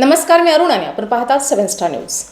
नमस्कार मी अरुण. आणि आपण पाहतात सेव्हन स्टार न्यूज.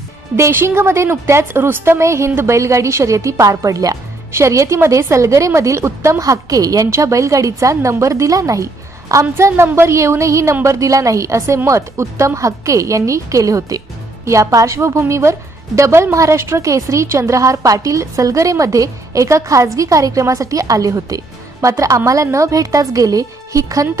देशिंगमध्ये नुकत्याच रुस्तमे हिंद बैलगाडी शर्यती पार पडल्या. शर्यतीमध्ये सलगरेमधील उत्तम हाक्के यांच्या बैलगाडीचा नंबर दिला नाही. आमचा नंबर येऊनही नंबर दिला नाही असे मत उत्तम हक्के यांनी केले होते. या पार्श्वभूमीवर डबल महाराष्ट्र केसरी चंद्रहार पाटील सलगरेमध्ये एका खासगी कार्यक्रमासाठी आले होते. मात्र आम्हाला न भेटताच गेले ही खंत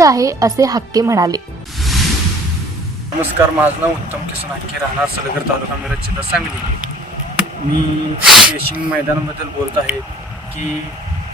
आहे असे हक्के म्हणाले. नमस्कार माझं नाव उत्तम किसन हक्की राहणार सलगर तालुका मिरज जिल्हा सांगली. मी रेशिंग मैदानाबद्दल बोलत आहे की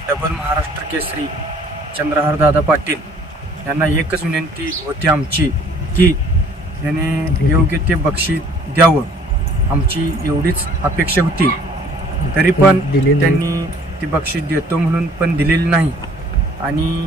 डबल महाराष्ट्र केसरी चंद्रहार दादा पाटील यांना एकच विनंती होती आमची की याने योग्य ते बक्षीस द्यावं. आमची एवढीच अपेक्षा होती. तरी पण त्यांनी ती बक्षीस देतो म्हणून पण दिलेली नाही. आणि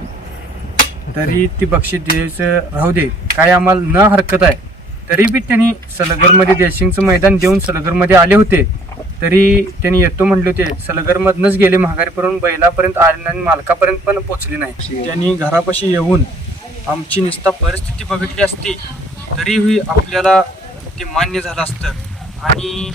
तरी ती बक्षीस द्यायचं राहू दे. काय आम्हाला न हरकत आहे. तरी बी त्यांनी सलगरमध्ये देशिंगचं मैदान देऊन सलगरमध्ये आले होते. तरी त्यांनी येतो म्हणले होते सलगरमधनंच गेले महागारीपर्यंत बैलापर्यंत आले नाही आणि मालकापर्यंत पण पोचले नाही. त्यांनी घरापाशी येऊन आमची निस्ता परिस्थिती बघितली असती तरीही आपल्याला ते मान्य झालं असतं. आणि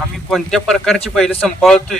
आम्ही कोणत्या प्रकारची पहिले संपाळतोय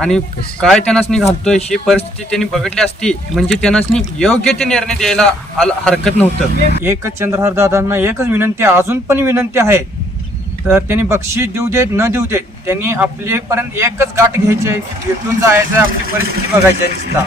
आणि काय त्यांनासनी घालतोय ही परिस्थिती त्यांनी बघितली असती म्हणजे त्यांनासनी योग्य ते निर्णय द्यायला आला हरकत नव्हतं. एकच चंद्रहार दादांना एकच विनंती अजून पण विनंती आहे तर त्यांनी बक्षीस देऊ देत न देऊ देत त्यांनी आपल्यापर्यंत एकच गाठ घ्यायची आहे की भेटून जायचं आहे, आपली परिस्थिती बघायची आहे नुसता.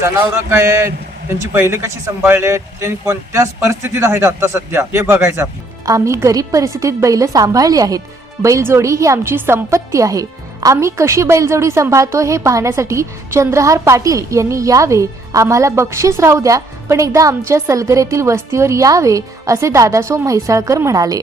जनावरं काय आहेत त्यांची पहिले कशी सांभाळले त्यांनी कोणत्याच परिस्थितीत आहेत आता सध्या ते बघायचं आम्ही गरीब परिस्थितीत बैल सांभाळली आहेत. बैलजोडी ही आमची संपत्ती आहे. आम्ही कशी बैलजोडी सांभाळतो हे पाहण्यासाठी चंद्रहार पाटील यांनी यावे. आम्हाला बक्षीस राहू द्या पण एकदा आमच्या सलगरेतील वस्तीवर यावे असे दादासो म्हैसाळकर म्हणाले.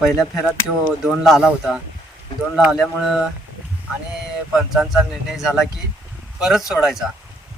पहिल्या फेरात तो दोनला आला होता. दोनला आल्यामुळं आणि पंचांचा निर्णय झाला की परत सोडायचा.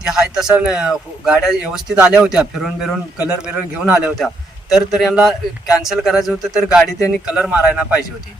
ते हाय तसं न- हो, गाड्या व्यवस्थित आल्या होत्या फिरून बिरून कलर बिरून घेऊन आल्या होत्या. तर तर यांना कॅन्सल करायचं होतं तर गाडी त्यांनी कलर मारायला पाहिजे होती.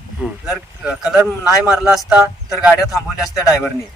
जर कलर नाही मारला असता तर गाड्या थांबवल्या असत्या ड्रायव्हरने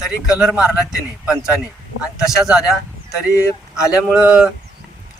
तरी कलर मारला त्याने पंचाने. आणि तशा झाल्या तरी आल्यामुळं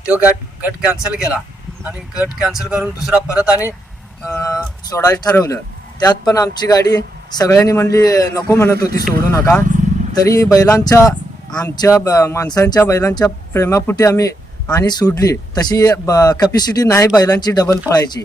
तो गट गट कॅन्सल केला. आणि गट कॅन्सल करून दुसरा परत आणि सोडायचं ठरवलं. त्यात पण आमची गाडी सगळ्यांनी म्हणली नको म्हणत होती सोडू नका. तरी बैलांच्या आमच्या माणसांच्या बैलांच्या प्रेमापुटी आम्ही आणि सोडली तशी कॅपॅसिटी नाही बैलांची डबल पळायची.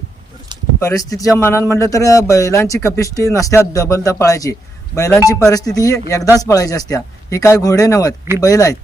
परिस्थितीच्या मानानं म्हटलं तर बैलांची कॅपॅसिटी नसत्या डबलदा पळायची. बैलांची परिस्थिती एकदाच पळायची असत्या. ही काय घोडे नव्हत ही बैल आहेत.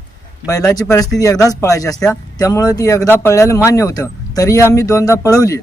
बैलाची परिस्थिती एकदाच पळायची असत्या. त्यामुळे ती एकदा पळल्याला मान्य होतं. तरी आम्ही दोनदा पळवली.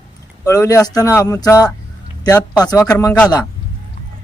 पळवली असताना आमचा त्यात पाचवा क्रमांक आला.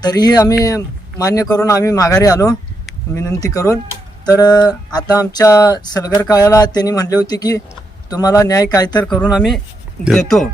तरीही आम्ही मान्य करून आम्ही माघारी आलो. विनंती करून तर आता आमच्या सलगर काळाला त्यांनी म्हणले होते की तुम्हाला न्याय काय तर करून आम्ही देतो.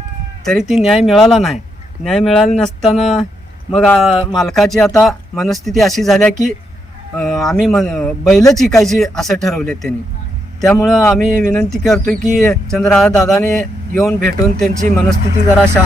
तरी ती न्याय मिळाला नाही. न्याय मिळाला नसताना मग मालकाची आता मनस्थिती अशी झाल्या की आम्ही मन बैलच विकायची असं ठरवले त्यांनी. त्यामुळं आम्ही विनंती करतोय की चंद्रहार दादाने येऊन भेटून त्यांची मनस्थिती जराशा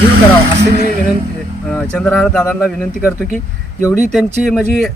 दूर करावं असे मी विनंती चंद्रहार दादांना विनंती करतो की एवढी त्यांची म्हणजे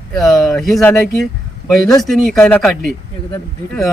हे झालं की बैलच त्यांनी इकायला काढली.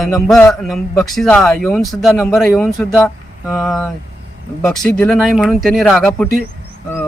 नंबर नंब बक्षीस आ- येऊन सुद्धा नंबर येऊन सुद्धा बक्षीस दिलं नाही म्हणून त्यांनी रागापोटी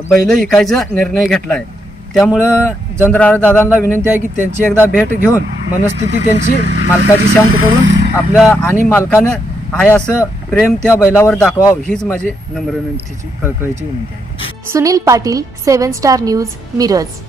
बैल इकायचा निर्णय घेतला आहे त्यामुळं दादांना विनंती आहे की त्यांची एकदा भेट घेऊन मनस्थिती त्यांची मालकाची शांत करून आपल्या आणि मालकानं आहे असं प्रेम त्या बैलावर दाखवावं हीच माझी नम्र विनंतीची कळकळीची विनंती आहे. Sunil Patil seven star news Miraj.